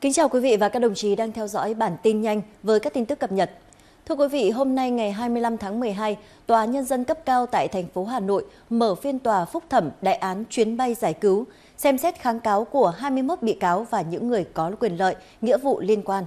Kính chào quý vị và các đồng chí đang theo dõi bản tin nhanh với các tin tức cập nhật. Thưa quý vị, hôm nay ngày 25 tháng 12, Tòa Nhân dân cấp cao tại thành phố Hà Nội mở phiên tòa phúc thẩm đại án chuyến bay giải cứu, xem xét kháng cáo của 21 bị cáo và những người có quyền lợi, nghĩa vụ liên quan.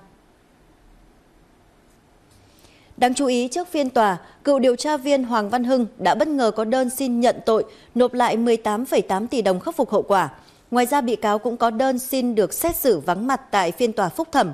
Đáng chú ý trước phiên tòa, cựu điều tra viên Hoàng Văn Hưng đã bất ngờ có đơn xin nhận tội, nộp lại 18,8 tỷ đồng khắc phục hậu quả. Ngoài ra bị cáo cũng có đơn xin được xét xử vắng mặt tại phiên tòa phúc thẩm.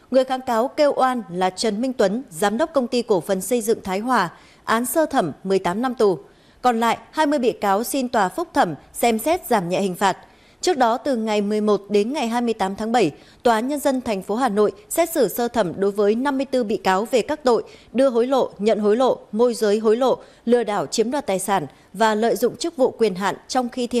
Người kháng cáo kêu oan là Trần Minh Tuấn, giám đốc công ty cổ phần xây dựng Thái Hòa, án sơ thẩm 18 năm tù. Còn lại 20 bị cáo xin tòa phúc thẩm xem xét giảm nhẹ hình phạt. Trước đó từ ngày 11 đến ngày 28 tháng 7, Tòa án Nhân dân thành phố Hà Nội xét xử sơ thẩm đối với 54 bị cáo về các tội đưa hối lộ, nhận hối lộ, môi giới hối lộ, lừa đảo chiếm đoạt tài sản và lợi dụng chức vụ quyền hạn trong khi thi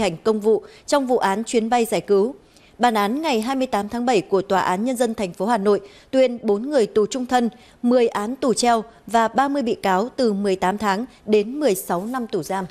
hành công vụ trong vụ án chuyến bay giải cứu. Bản án ngày 28 tháng 7 của Tòa án Nhân dân thành phố Hà Nội tuyên 4 người tù trung thân, 10 án tù treo và 30 bị cáo từ 18 tháng đến 16 năm tù giam.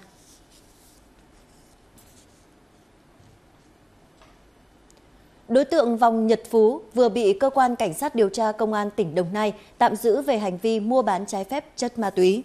Đối tượng Vòng Nhật Phú vừa bị cơ quan cảnh sát điều tra công an tỉnh Đồng Nai tạm giữ về hành vi mua bán trái phép chất ma túy.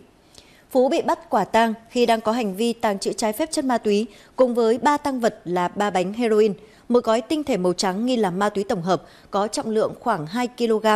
Phú bị bắt quả tang khi đang có hành vi tàng trữ trái phép chất ma túy cùng với ba tăng vật là ba bánh heroin, một gói tinh thể màu trắng nghi là ma túy tổng hợp có trọng lượng khoảng 2 kg.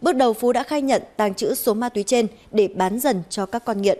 Bước đầu Phú đã khai nhận tàng trữ số ma túy trên để bán dần cho các con nghiện.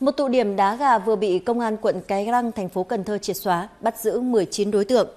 Một tụ điểm đá gà vừa bị công an quận Cái Răng, thành phố Cần Thơ triệt xóa, bắt giữ 19 đối tượng.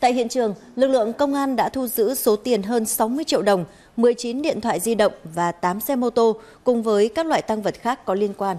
Tại hiện trường, lực lượng công an đã thu giữ số tiền hơn 60 triệu đồng, 19 điện thoại di động và 8 xe mô tô cùng với các loại tăng vật khác có liên quan.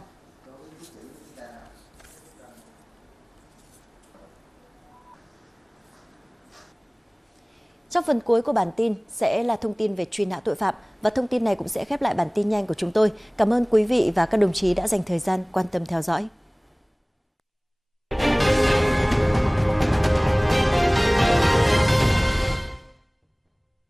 Trong phần cuối của bản tin sẽ là thông tin về truy nã tội phạm và thông tin này cũng sẽ khép lại bản tin nhanh của chúng tôi. Cảm ơn quý vị và các đồng chí đã dành thời gian quan tâm theo dõi.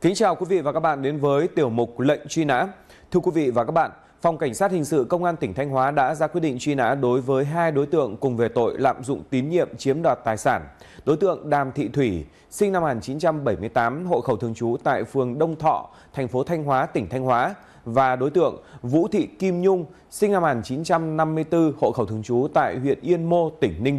Kính chào quý vị và các bạn đến với tiểu mục lệnh truy nã. Thưa quý vị và các bạn, Phòng Cảnh sát Hình sự Công an tỉnh Thanh Hóa đã ra quyết định truy nã đối với hai đối tượng cùng về tội lạm dụng tín nhiệm chiếm đoạt tài sản. Đối tượng Đàm Thị Thủy, sinh năm 1978, hộ khẩu thường trú tại phường Đông Thọ, thành phố Thanh Hóa, tỉnh Thanh Hóa và đối tượng Vũ Thị Kim Nhung, sinh năm 1954, hộ khẩu thường trú tại huyện Yên Mô, tỉnh Ninh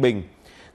Bình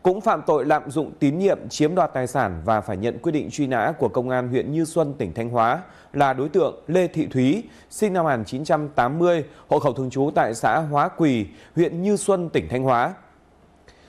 cũng phạm tội lạm dụng tín nhiệm chiếm đoạt tài sản và phải nhận quyết định truy nã của công an huyện Như Xuân tỉnh Thanh Hóa là đối tượng Lê Thị Thúy, sinh năm 1980, hộ khẩu thường trú tại xã Hóa Quỳ, huyện Như Xuân tỉnh Thanh Hóa.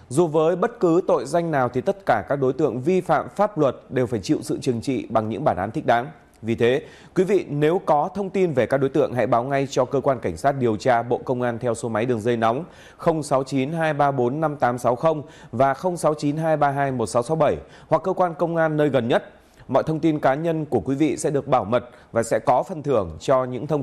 Dù với bất cứ tội danh nào thì tất cả các đối tượng vi phạm pháp luật đều phải chịu sự trừng trị bằng những bản án thích đáng. Vì thế, quý vị nếu có thông tin về các đối tượng hãy báo ngay cho cơ quan cảnh sát điều tra Bộ Công an theo số máy đường dây nóng 069 234 5860 và 069 232 1667 hoặc cơ quan công an nơi gần nhất. Mọi thông tin cá nhân của quý vị sẽ được bảo mật và sẽ có phần thưởng cho những thông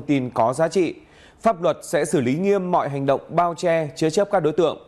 tin có giá trị. Pháp luật sẽ xử lý nghiêm mọi hành động bao che, chứa chấp các đối tượng.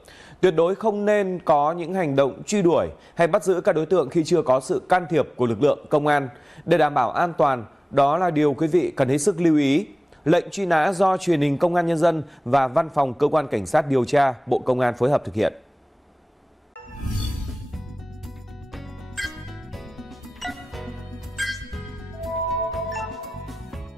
Tuyệt đối không nên có những hành động truy đuổi hay bắt giữ các đối tượng khi chưa có sự can thiệp của lực lượng công an. Để đảm bảo an toàn, đó là điều quý vị cần hết sức lưu ý. Lệnh truy nã do truyền hình Công an Nhân dân và Văn phòng Cơ quan Cảnh sát điều tra Bộ Công an phối hợp thực hiện.